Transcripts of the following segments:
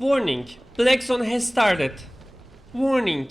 Warning. Black Zone has started. Warning.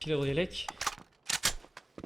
Kilo yelek.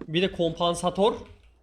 Bir de kompansatör.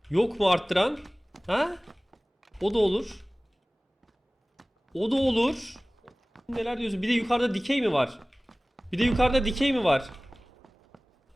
Yok mu arttıran? Ha? O da olur. O da olur. Neler diyorsun? Bir de yukarıda dikey mi var? Bir de yukarıda dikey mi var?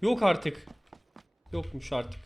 Yok artık. Yokmuş artık.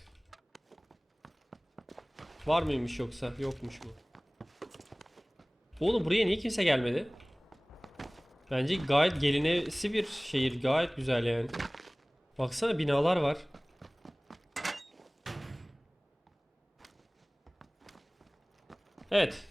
Var mıymış yoksa? Yokmuş mu? Oğlum buraya niye kimse gelmedi? Bence gayet gelinesi bir şehir. Gayet güzel yani. Baksana binalar var. Evet.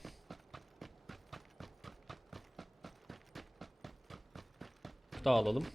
Dağılalım.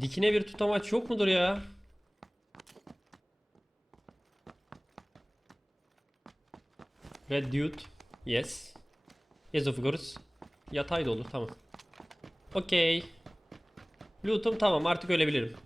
Dikine bir tutamaç yok mudur ya? Red dude. Yes. Yes of course. Yatay da olur tamam. Okey. Loot'um tamam artık ölebilirim.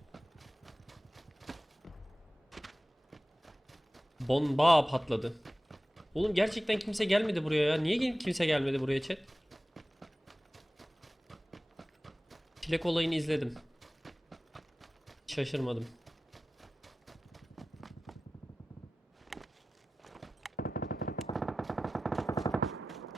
Bomba patladı. Oğlum gerçekten kimse gelmedi buraya ya. Niye kimse gelmedi buraya chat? Çilek olayını izledim. Şaşırmadım.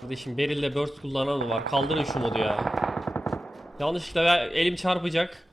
Kardeşim Beryl'de burst kullanan mı var? Kaldırın şu modu ya. Yanlışlıkla elim çarpacak.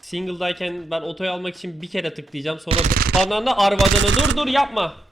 Single'dayken ben otoyu almak için bir kere tıklayacağım. Sonra ananı arvadını dur dur yapma.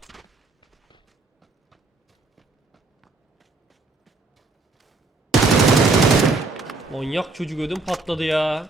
Manyak çocuk ödüm patladı ya.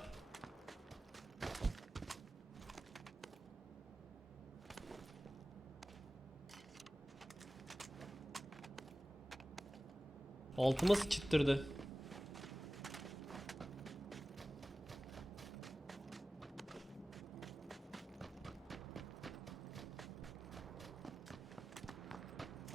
Altıma sıçıttırdı.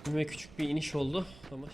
Ve küçük bir iniş oldu ama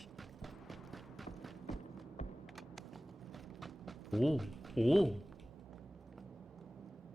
Oo, oo.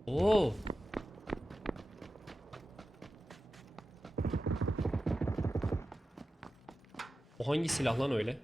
Oo. O hangi silah lan öyle?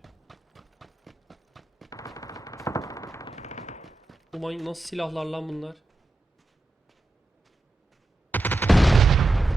Ulan nasıl silahlar lan bunlar?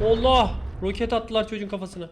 Allah! Roket attılar çocuğun kafasına.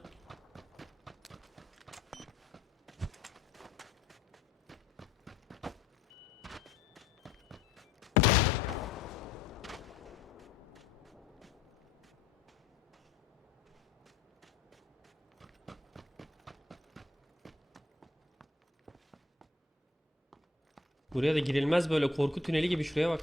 Buraya da girilmez böyle korku tüneli gibi şuraya bak.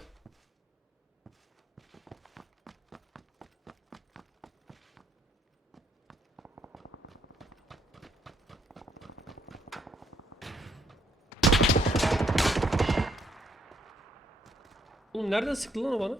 Oğlum nereden sıktı lan o bana?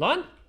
Lan!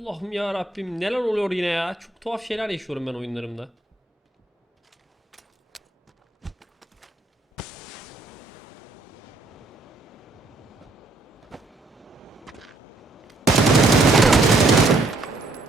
Allah'ım ya Rabbim neler oluyor yine ya? Çok tuhaf şeyler yaşıyorum ben oyunlarımda.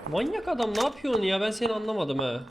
Manyak adam ne yapıyorsun ya? Ben seni anlamadım ha.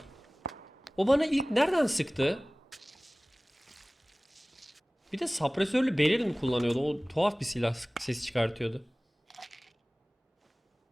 O bana ilk nereden sıktı? Bir de sapresörlü mi kullanıyordu? O tuhaf bir silah sesi çıkartıyordu.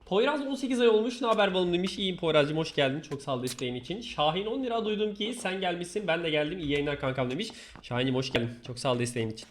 Poyraz 18 ay olmuş. Ne haber balım demiş. İyiyim Poyraz'cığım hoş geldin. Çok sağ ol desteğin için. Şahin 10 lira duydum ki sen gelmişsin. Ben de geldim. İyi yayınlar kankam demiş. Şahin'cim hoş geldin. Çok sağ ol desteğin için.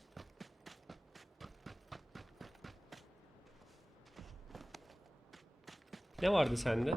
Ne vardı sende?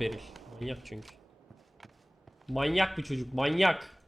Beril. Manyak çünkü. Manyak bir çocuk. Manyak.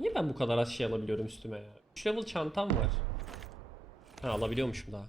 Niye ben bu kadar az şey alabiliyorum üstüme ya? 3 level çantam var. Ha alabiliyormuşum daha.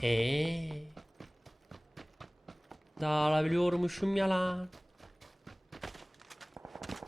He. Daha alabiliyormuşum ya lan.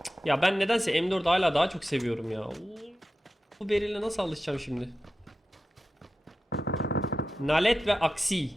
Cık, Ya ben nedense M4 hala daha çok seviyorum ya. Bu berile nasıl alışacağım şimdi? Nalet ve aksi.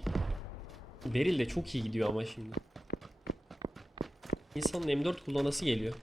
Beril de çok iyi gidiyor ama şimdi. İnsanın M4 kullanası geliyor.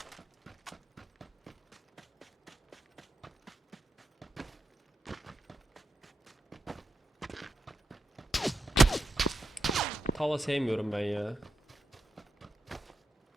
Tava sevmiyorum ben ya.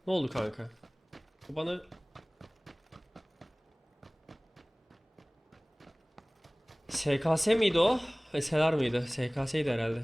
Ne oldu kanka? Bu bana SKS miydi o? SLR mıydı? SKS'ydi herhalde.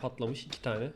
Patlamış iki tane.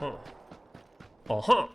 Ha. Aha.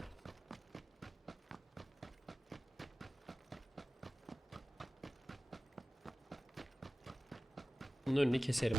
Bunun önünü keserim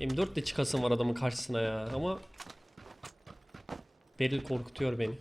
ben. M4 de çıkasım var adamın karşısına ya ama Beril korkutuyor beni.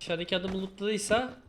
Dışarıdaki adamı lootladıysa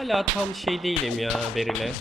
Hala tam şey değilim ya Beril'e.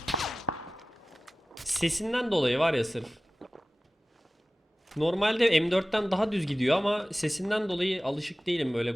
Sesinden dolayı var ya sırf. Normalde M4'ten daha düz gidiyor ama sesinden dolayı alışık değilim böyle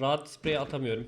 rahat sprey atamıyorum.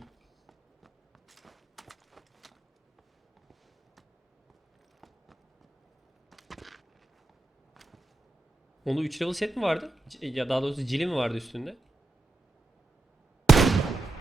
Onu 3 level set mi vardı? Ya daha doğrusu cili mi vardı üstünde?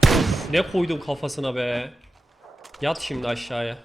Of, ne koydum kafasına be. Yat şimdi aşağıya.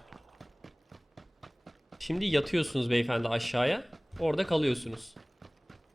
Şimdi yatıyorsunuz beyefendi aşağıya. Orada kalıyorsunuz.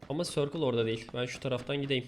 Ama circle orada değil. Ben şu taraftan gideyim.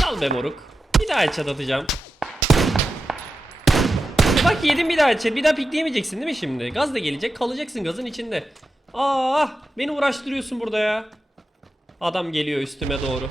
Sal be moruk. Bir daha headshot atacağım. Bak yedim bir daha headshot. Bir daha pikleyemeyeceksin değil mi şimdi? Gaz da gelecek. Kalacaksın gazın içinde. Aa, beni uğraştırıyorsun burada ya. Adam geliyor üstüme doğru.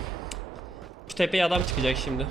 Şu tepeye adam çıkacak şimdi.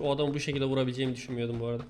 Şu adamı bu şekilde vurabileceğimi düşünmüyordum bu arada.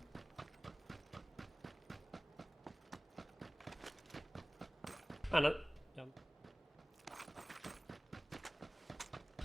Ana. Yan-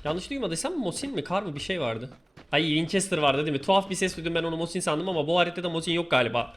Yanlış duymadıysam Mosin mi kar mı bir şey vardı. Ay Winchester vardı değil mi? Tuhaf bir ses duydum ben onu Mosin sandım ama bu haritada Mosin yok galiba.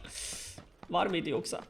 Var mıydı yoksa?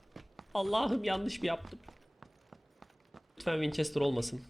Allah'ım yanlış mı yaptım? Lütfen Winchester olmasın.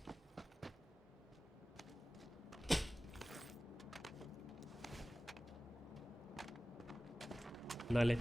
Nalet.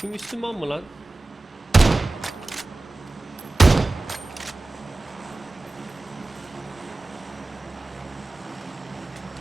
Şu Müslüman mı lan?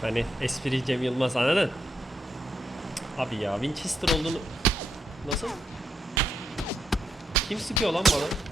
Hani espri Cem Yılmaz anladın? Abi ya Winchester olduğunu... Nasıl? Kim sıkıyor lan bana?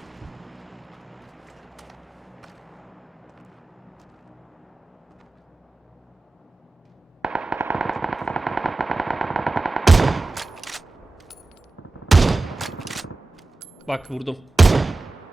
Bak vurdum.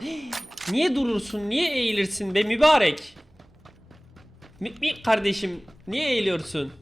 Niye durursun? Niye eğilirsin be mübarek? Mi, kardeşim niye eğiliyorsun?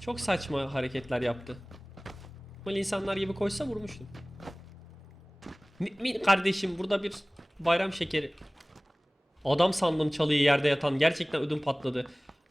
Çok saçma hareketler yaptı. Böyle insanlar gibi koşsa vurmuştum. Mi kardeşim burada bir bayram şekeri. Adam sandım çalıyı yerde yatan. Gerçekten ödüm patladı.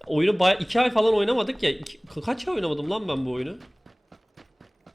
Oyunu baya 2 ay falan oynamadık ya. İki- kaç ay oynamadım lan ben bu oyunu?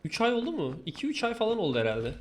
3 ay oldu mu? 2-3 ay falan oldu herhalde.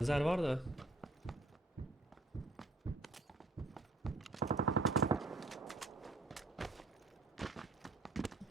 Zer var da.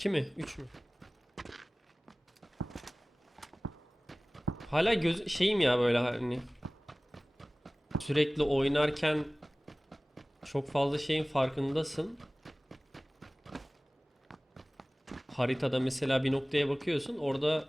2 mi? 3 mü? Hala göz şeyim ya böyle hani sürekli oynarken çok fazla şeyin farkındasın. Haritada mesela bir noktaya bakıyorsun. Orada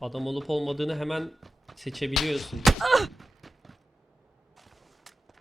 adam olup olmadığını hemen seçebiliyorsun.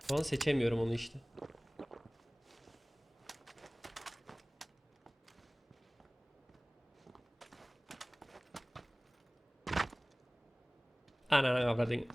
Şu an seçemiyorum onu işte. Ananı avradın.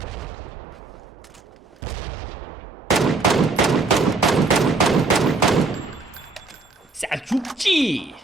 Selçukçi.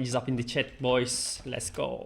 İs up in the chat boys? Let's go.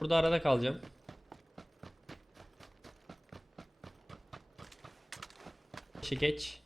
Burada arada kalacağım. İşe geç.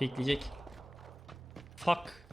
Bekleyecek. Fuck.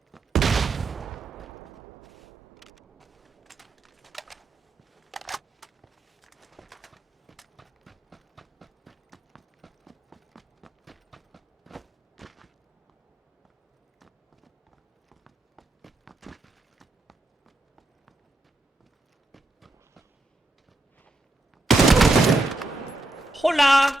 Hola.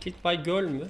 Killed by girl mü?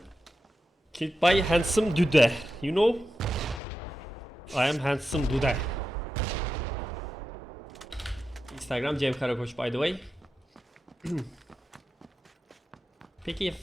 Killed by handsome dude. You know? I am handsome dude. Instagram Cem Karakoç by the way. Peki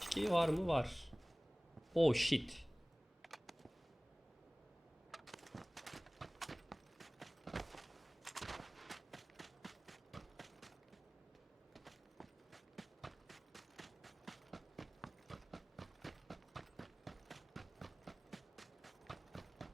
Peki var mı? Var. Oh shit.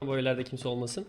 Bu evlerde kimse olmasın.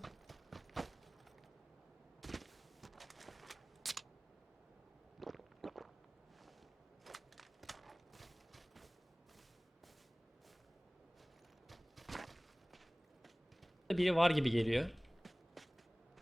Biri var gibi geliyor.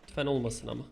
Lütfen olmasın ama.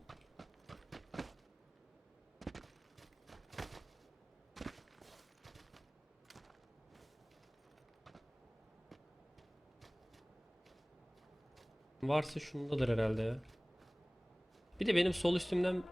Varsa şundadır herhalde ya. Bir de benim sol üstümden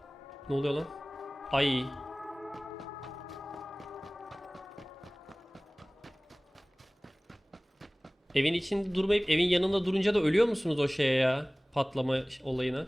ne oluyor lan? Ay. Evin içinde durmayıp evin yanında durunca da ölüyor musunuz o şeye ya? Patlama olayına.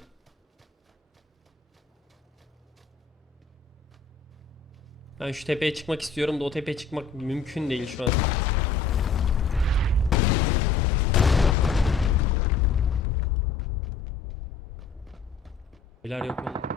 Ben şu tepeye çıkmak istiyorum da o tepeye çıkmak mümkün değil şu an. Evler yok oldu.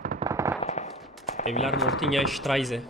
Evler Mortingenstreise.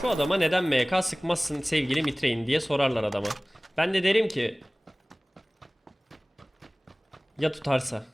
Şu adama neden MK sıkmazsın sevgili Mitrein diye sorarlar adama. Ben de derim ki ya tutarsa.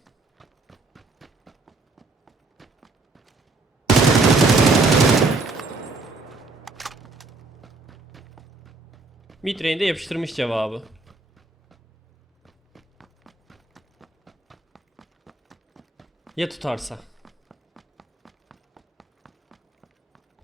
Mitrein de yapıştırmış cevabı. Ya tutarsa?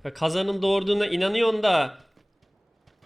Ya kazanın doğurduğuna inanıyorsun da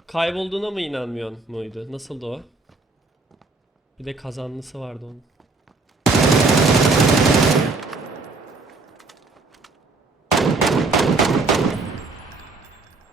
kaybolduğuna mı inanmıyorsun muydu? Nasıldı o? Bir de kazanlısı vardı onun.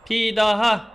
Bir daha.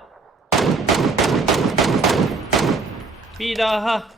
Bir daha.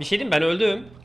Bir şey diyeyim ben öldüm.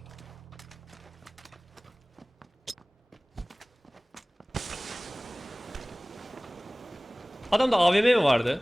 Adamda AVM mi vardı?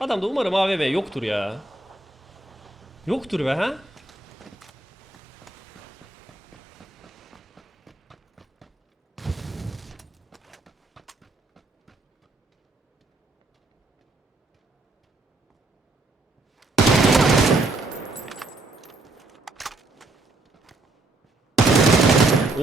Adamda umarım AVM yoktur ya. Yoktur be ha?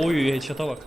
Oy headshot'a bak.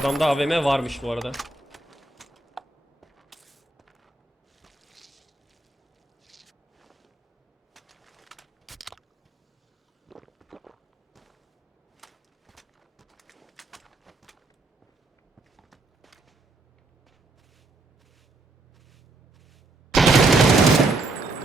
Adamda AVM varmış bu arada.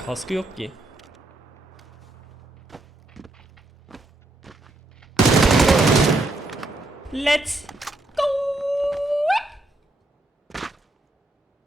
Kaskı yok ki. Let's